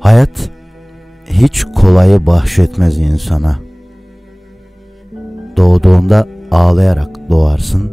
Hayat hiç kolayı bahşetmez insana. Doğduğunda ağlayarak doğarsın,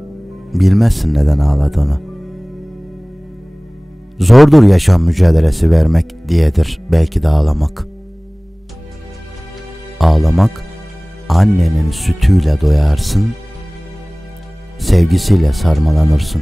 bilmezsin neden ağladığını. Zordur yaşam mücadelesi vermek diyedir belki de ağlamak. Ağlamak, annenin sütüyle doyarsın, sevgisiyle sarmalanırsın.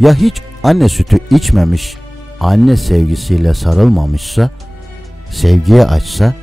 Ya hiç anne sütü içmemiş, anne sevgisiyle sarılmamışsa, sevgiye açsa,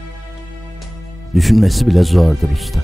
düşünmesi bile zordur usta.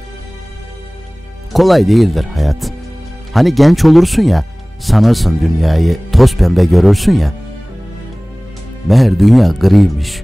Kolay değildir hayat. Hani genç olursun ya, sanırsın dünyayı toz pembe görürsün ya. Meğer dünya griymiş.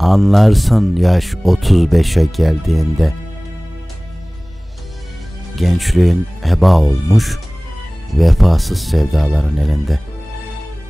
Anlarsın yaş 35'e geldiğinde. Gençliğin heba olmuş, vefasız sevdaların elinde.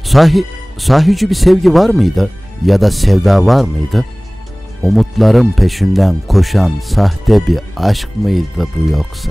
Sahi, sahici bir sevgi var mıydı ya da sevda var mıydı? Umutların peşinden koşan sahte bir aşk mıydı bu yoksa?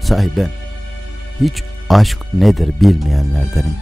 Sahi ben hiç aşk nedir bilmeyenlerdenim.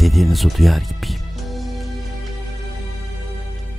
Dediğinizi duyar gibiyim.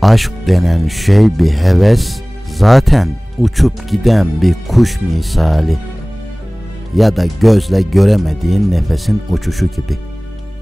Aşk denen şey bir heves, zaten uçup giden bir kuş misali ya da gözle göremediğin nefesin uçuşu gibi.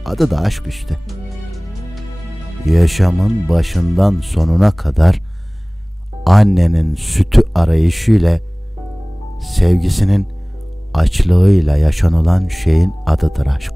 Adı da aşk işte. Yaşamın başından sonuna kadar annenin sütü arayışıyla sevgisinin açlığıyla yaşanılan şeyin adıdır aşk.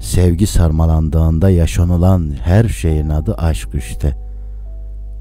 Sevgi sarmalandığında yaşanılan her şeyin adı aşk işte.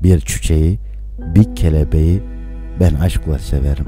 Bir çiçeği, bir kelebeği ben aşkla severim.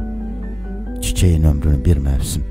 Çiçeğin ömrünü bir mevsim.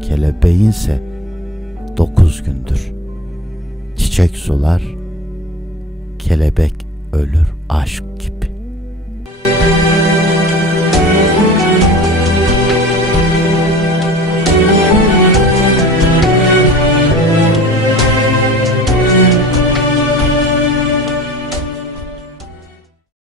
Kelebeğinse dokuz gündür. Çiçek sular, kelebek ölür aşk.